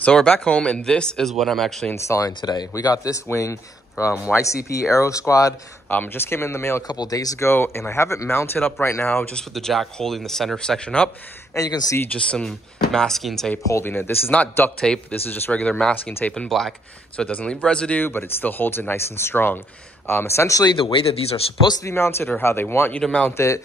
So we're back home and this is what I'm actually installing today. We got this wing from YCP Aero Squad. Um, just came in the mail a couple days ago and I have it mounted up right now just with the jack holding the center section up. And you can see just some masking tape holding it. This is not duct tape. This is just regular masking tape in black. So it doesn't leave residue, but it still holds it nice and strong. Um, essentially, the way that these are supposed to be mounted or how they want you to mount it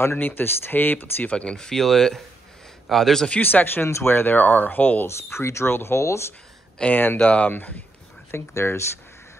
underneath this tape. Let's see if I can feel it. Uh, there's a few sections where there are holes, pre-drilled holes, and um, I think there's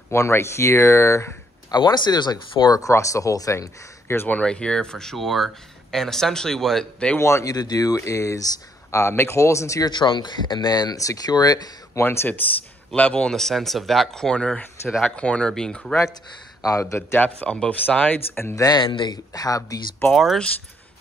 one right here. I want to say there's like four across the whole thing. Here's one right here for sure. And essentially what they want you to do is uh, make holes into your trunk and then secure it once it's level in the sense of that corner to that corner being correct, uh, the depth on both sides. And then they have these bars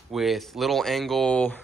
with little angle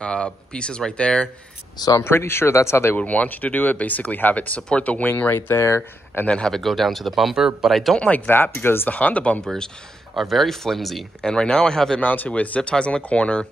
uh, pieces right there. So I'm pretty sure that's how they would want you to do it. Basically have it support the wing right there and then have it go down to the bumper. But I don't like that because the Honda bumpers are very flimsy. And right now I have it mounted with zip ties on the corner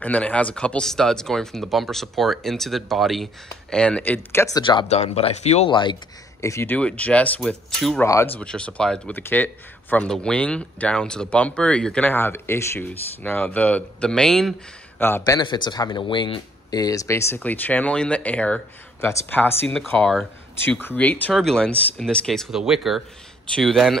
and then it has a couple studs going from the bumper support into the body and it gets the job done. But I feel like if you do it just with two rods, which are supplied with the kit, from the wing down to the bumper, you're gonna have issues. Now the the main uh, benefits of having a wing is basically channeling the air that's passing the car to create turbulence, in this case with a wicker, to then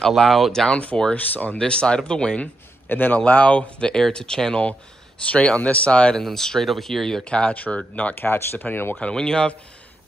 allow downforce on this side of the wing, and then allow the air to channel straight on this side and then straight over here, either catch or not catch, depending on what kind of wing you have.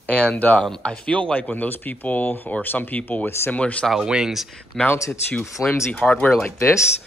And um, I feel like when those people or some people with similar style wings mount it to flimsy hardware like this,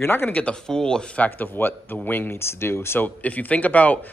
you're not going to get the full effect of what the wing needs to do. So if you think about,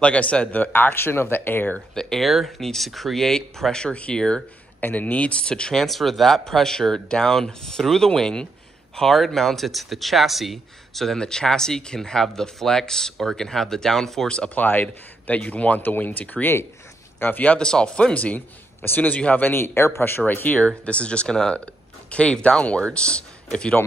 like I said, the action of the air, the air needs to create pressure here and it needs to transfer that pressure down through the wing, hard mounted to the chassis, so then the chassis can have the flex or it can have the downforce applied that you'd want the wing to create. Now, if you have this all flimsy, as soon as you have any air pressure right here, this is just gonna cave downwards if you don't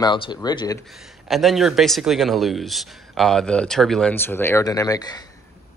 mount it rigid and then you're basically going to lose uh, the turbulence or the aerodynamic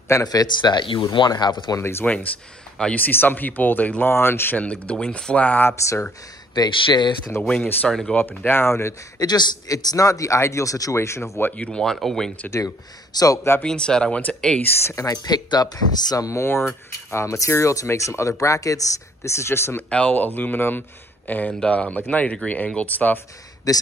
benefits that you would want to have with one of these wings. Uh, you see some people, they launch and the, the, wing flaps or they shift and the wing is starting to go up and down. It, it just, it's not the ideal situation of what you'd want a wing to do. So that being said, I went to Ace and I picked up some more uh, material to make some other brackets. This is just some L aluminum and um, like 90 degree angled stuff. This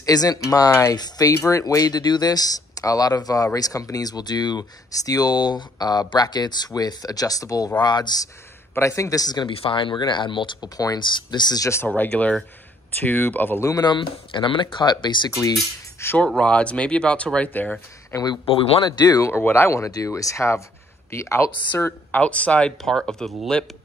isn't my favorite way to do this. A lot of uh, race companies will do steel uh, brackets with adjustable rods, but I think this is going to be fine. We're going to add multiple points. This is just a regular tube of aluminum, and I'm going to cut basically short rods, maybe about to right there. And we, what we want to do, or what I want to do, is have the outsert, outside part of the lip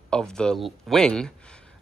of the wing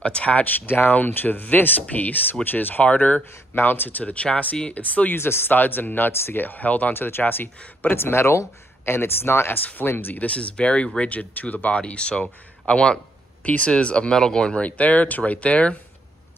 attached down to this piece, which is harder, mounted to the chassis. It still uses studs and nuts to get held onto the chassis, but it's metal and it's not as flimsy. This is very rigid to the body. So I want pieces of metal going right there to right there.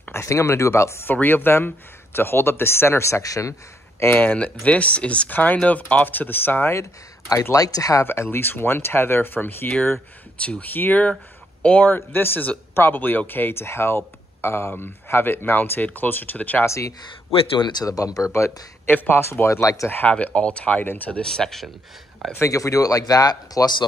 I think I'm gonna do about three of them to hold up the center section. And this is kind of off to the side. I'd like to have at least one tether from here to here or this is probably okay to help um, have it mounted closer to the chassis with doing it to the bumper. But if possible, I'd like to have it all tied into this section. I think if we do it like that, plus the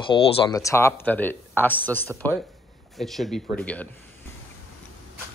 holes on the top that it asks us to put, it should be pretty good.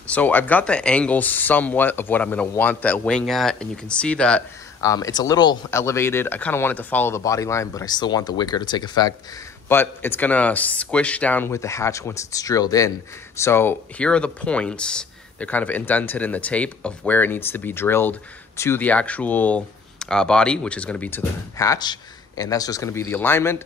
So I've got the angle somewhat of what I'm going to want that wing at, and you can see that um, it's a little elevated. I kind of want it to follow the body line, but I still want the wicker to take effect but it's gonna squish down with the hatch once it's drilled in. So here are the points. They're kind of indented in the tape of where it needs to be drilled to the actual uh, body, which is gonna be to the hatch. And that's just gonna be the alignment.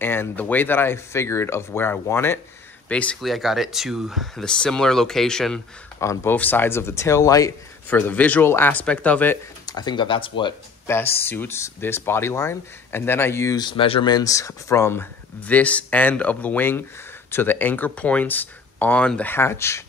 And the way that I figured of where I want it, basically I got it to the similar location on both sides of the tail light for the visual aspect of it. I think that that's what best suits this body line. And then I used measurements from this end of the wing to the anchor points on the hatch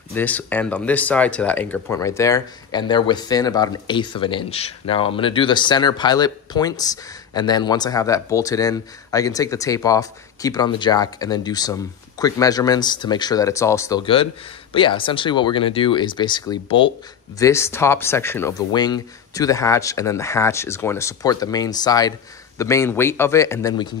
this end on this side to that anchor point right there and they're within about an eighth of an inch now i'm to do the center pilot points and then once i have that bolted in i can take the tape off keep it on the jack and then do some quick measurements to make sure that it's all still good. But yeah, essentially what we're gonna do is basically bolt this top section of the wing to the hatch, and then the hatch is going to support the main side, the main weight of it, and then we can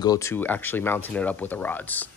go to actually mounting it up with the rods.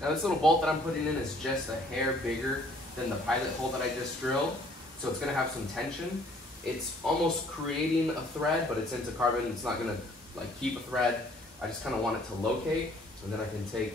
Now this little bolt that I'm putting in is just a hair bigger than the pilot hole that I just drilled. So it's gonna have some tension. It's almost creating a thread, but it's into carbon. It's not gonna like keep a thread. I just kind of want it to locate, and then I can take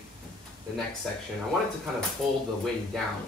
the next section. I want it to kind of hold the wing down.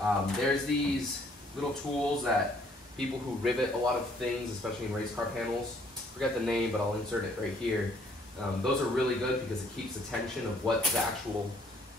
Um, there's these little tools that people who rivet a lot of things, especially in race car panels, forget the name, but I'll insert it right here. Um, those are really good because it keeps the tension of what the actual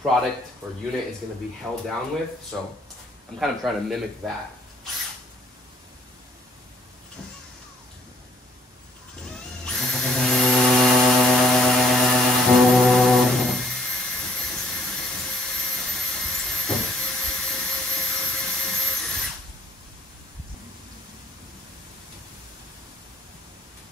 product or unit is going to be held down with. So I'm kind of trying to mimic that.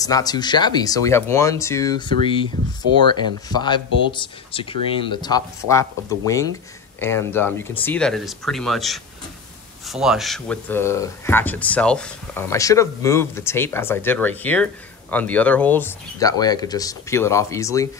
that's not too shabby. So we have one, two, three, four, and five bolts securing the top flap of the wing. And um, you can see that it is pretty much flush with the hatch itself. Um, I should have moved the tape as I did right here on the other holes. That way I could just peel it off easily.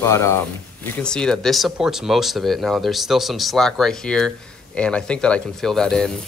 But um, you can see that this supports most of it. Now there's still some slack right here and I think that I can fill that in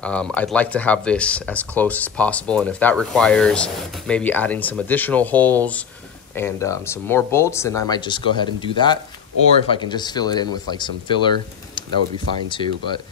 um, I'd like to have this as close as possible, and if that requires maybe adding some additional holes and um, some more bolts, then I might just go ahead and do that. Or if I can just fill it in with like some filler, that would be fine too. But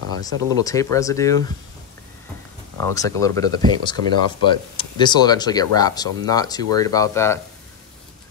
uh, is that a little tape residue? Uh, looks like a little bit of the paint was coming off, but this will eventually get wrapped, so I'm not too worried about that.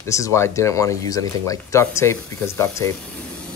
This is why I didn't want to use anything like duct tape because duct tape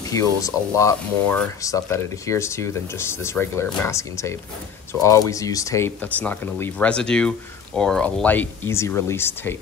peels a lot more stuff that it adheres to than just this regular masking tape. So always use tape that's not gonna leave residue or a light, easy release tape.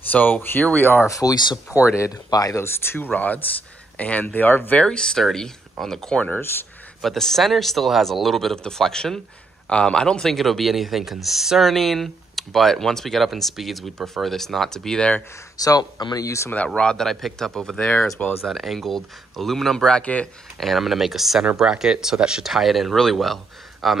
So here we are fully supported by those two rods and they are very sturdy on the corners but the center still has a little bit of deflection. Um, I don't think it'll be anything concerning, but once we get up in speeds, we'd prefer this not to be there. So I'm to use some of that rod that I picked up over there, as well as that angled aluminum bracket, and I'm to make a center bracket, so that should tie it in really well. Um,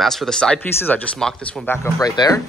as for the side pieces, I just mocked this one back up right there.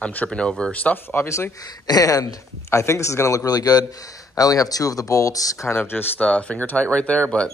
I'm tripping over stuff, obviously, and I think this is to look really good. I only have two of the bolts kind of just uh, finger tight right there, but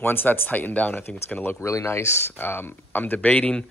once that's tightened down, I think it's going to look really nice. Um, I'm debating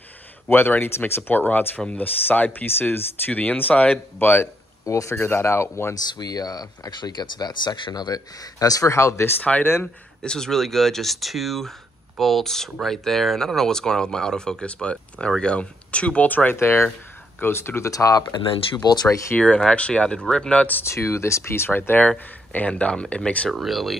whether I need to make support rods from the side pieces to the inside, but we'll figure that out once we uh, actually get to that section of it. As for how this tied in, this was really good. Just two bolts right there. And I don't know what's going on with my autofocus, but there we go. Two bolts right there goes through the top and then two bolts right here. And I actually added rivnuts to this piece right there and um, it makes it really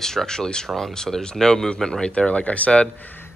structurally strong. So there's no movement right there, like I said.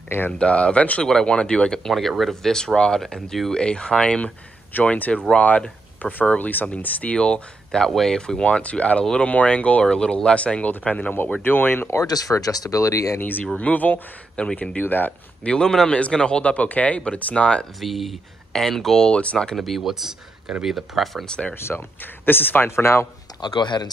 And uh, eventually what I want to do, I want to get rid of this rod and do a Heim jointed rod, preferably something steel. That way, if we want to add a little more angle or a little less angle, depending on what we're doing, or just for adjustability and easy removal, then we can do that. The aluminum is going to hold up okay, but it's not the end goal. It's not going to be what's going to be the preference there. So this is fine for now. I'll go ahead and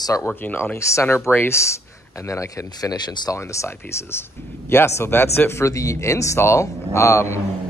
start working on a center brace and then I can finish installing the side pieces. Yeah, so that's it for the install. Um,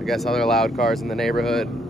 I guess other loud cars in the neighborhood.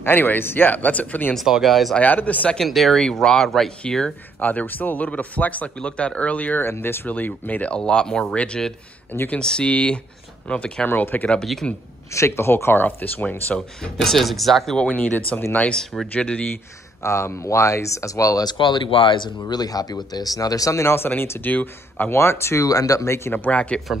Anyways, yeah, that's it for the install, guys. I added the secondary rod right here. Uh, there was still a little bit of flex like we looked at earlier, and this really made it a lot more rigid. And you can see, I don't know if the camera will pick it up, but you can shake the whole car off this wing. So this is exactly what we needed, something nice, rigidity, um, wise as well as quality wise and we're really happy with this now there's something else that i need to do i want to end up making a bracket from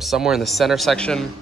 somewhere in the center section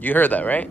you heard that right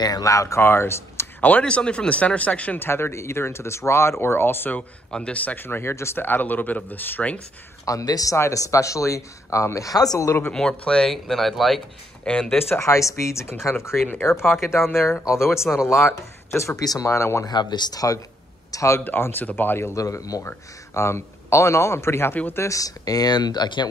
Damn, loud cars. I want to do something from the center section tethered either into this rod or also on this section right here just to add a little bit of the strength. On this side especially, um, it has a little bit more play than I'd like. And this at high speeds, it can kind of create an air pocket down there. Although it's not a lot, just for peace of mind, I want to have this tug tugged onto the body a little bit more. Um, all in all, I'm pretty happy with this, and I can't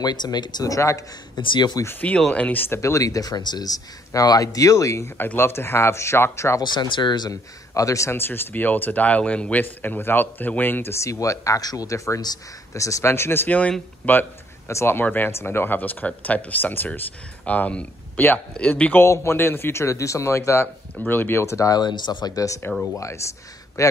wait to make it to the track and see if we feel any stability differences. Now, ideally, I'd love to have shock travel sensors and other sensors to be able to dial in with and without the wing to see what actual difference the suspension is feeling, but that's a lot more advanced, and I don't have those type of sensors. Um, but yeah, it'd be goal one day in the future to do something like that and really be able to dial in stuff like this aero-wise. But yeah,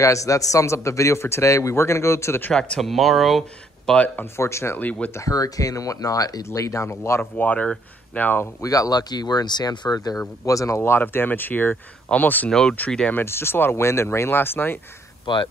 guys, that sums up the video for today. We were going to go to the track tomorrow, but unfortunately, with the hurricane and whatnot, it laid down a lot of water. Now, we got lucky. We're in Sanford. There wasn't a lot of damage here, almost no tree damage, just a lot of wind and rain last night. But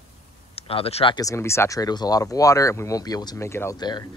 uh, the track is going to be saturated with a lot of water, and we won't be able to make it out there.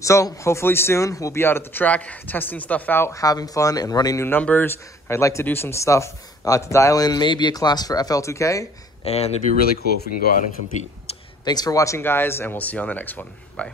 So hopefully soon we'll be out at the track testing stuff out, having fun, and running new numbers. I'd like to do some stuff uh, to dial in maybe a class for FL2K and it'd be really cool if we can go out and compete. Thanks for watching, guys, and we'll see you on the next one. Bye.